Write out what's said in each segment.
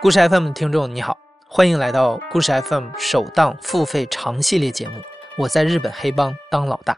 故事 FM 的听众你好，欢迎来到故事 FM 首档付费长系列节目。我在日本黑帮当老大。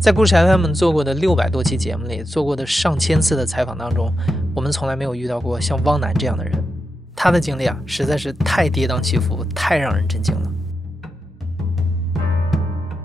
在故事 FM 做过的六百多期节目里，做过的上千次的采访当中，我们从来没有遇到过像汪楠这样的人。他的经历啊，实在是太跌宕起伏，太让人震惊了。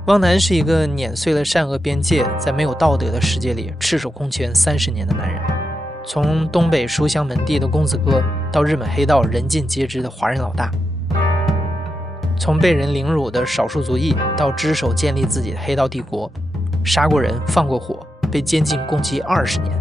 汪楠是一个碾碎了善恶边界，在没有道德的世界里赤手空拳三十年的男人。从东北书香门第的公子哥，到日本黑道人尽皆知的华人老大；从被人凌辱的少数族裔，到只手建立自己的黑道帝国，杀过人，放过火，被监禁共计二十年。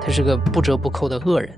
他是个不折不扣的恶人。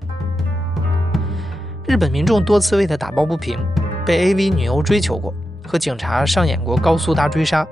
日本民众多次为他打抱不平，被 AV 女优追求过，和警察上演过高速大追杀。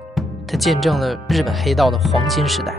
他见证了日本黑道的黄金时代。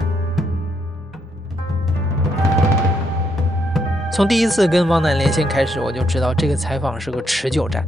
从第一次跟汪楠连线开始，我就知道这个采访是个持久战。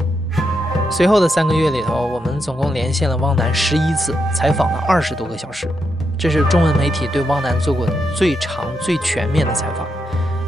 随后的三个月里头，我们总共连线了汪楠十一次，采访了二十多个小时。这是中文媒体对汪楠做过最长、最全面的采访。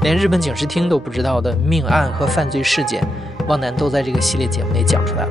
连日本警视厅都不知道的命案和犯罪事件，汪楠都在这个系列节目里讲出来了。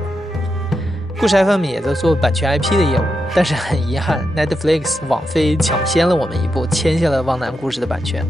故事 FM 也在做版权 IP 的业务，但是很遗憾，Netflix 网飞抢先了我们一步，签下了汪楠故事的版权。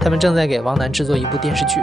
他们正在给汪楠制作一部电视剧，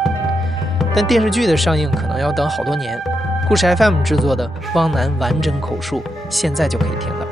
但电视剧的上映可能要等好多年。故事 FM 制作的汪楠完整口述，现在就可以听了。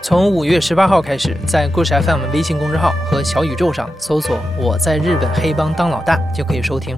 从五月十八号开始，在故事 FM 微信公众号和小宇宙上搜索“我在日本黑帮当老大”就可以收听。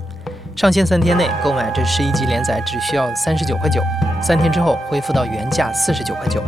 上线三天内购买这十一集连载只需要三十九块九，三天之后恢复到原价四十九块九。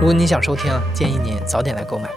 如果你想收听，建议你早点来购买。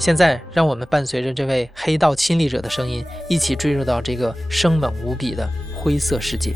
现在，让我们伴随着这位黑道亲历者的声音，一起坠入到这个生猛无比的灰色世界。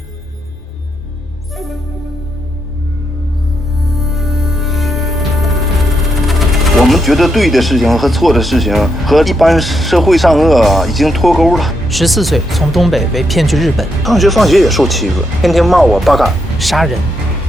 我们觉得对的事情和错的事情，和一般社会善恶啊，已经脱钩了。十四岁从东北被骗去日本，上学放学也受欺负，天天骂我八嘎，杀人，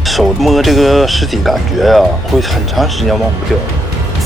手摸这个尸体，感觉啊，会很长时间忘不掉。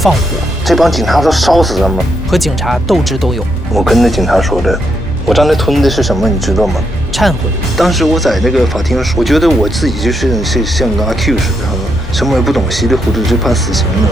放火，这帮警察都烧死他们，和警察斗智斗勇。我跟那警察说的，我刚才吞的是什么，你知道吗？忏悔。当时我在那个法庭，我觉得我自己就是像像个阿 Q 似的，什么也不懂，稀里糊涂就判死刑了。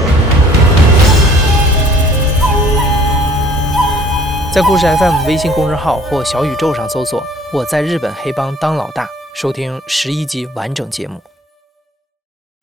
在故事 FM 微信公众号或小宇宙上搜索“我在日本黑帮当老大”，收听十一集完整节目。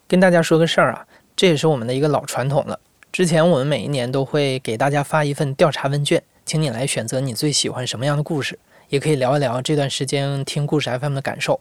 跟大家说个事儿啊，这也是我们的一个老传统了。之前我们每一年都会给大家发一份调查问卷，请你来选择你最喜欢什么样的故事，也可以聊一聊这段时间听故事 FM 的感受。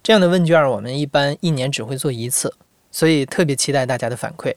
这样的问卷我们一般一年只会做一次，所以特别期待大家的反馈。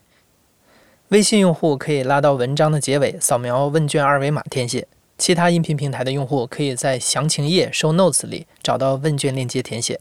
微信用户可以拉到文章的结尾，扫描问卷二维码填写。其他音频平台的用户可以在详情页 show notes 里找到问卷链接填写。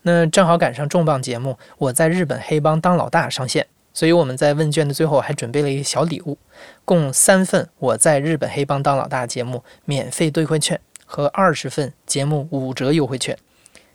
那正好赶上重磅节目，我在日本黑帮当老大上线，所以我们在问卷的最后还准备了一个小礼物，共三份我在日本黑帮当老大节目免费兑换券和二十份节目五折优惠券。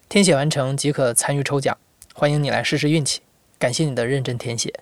填写完成即可参与抽奖，欢迎你来试试运气。感谢你的认真填写。